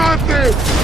mate!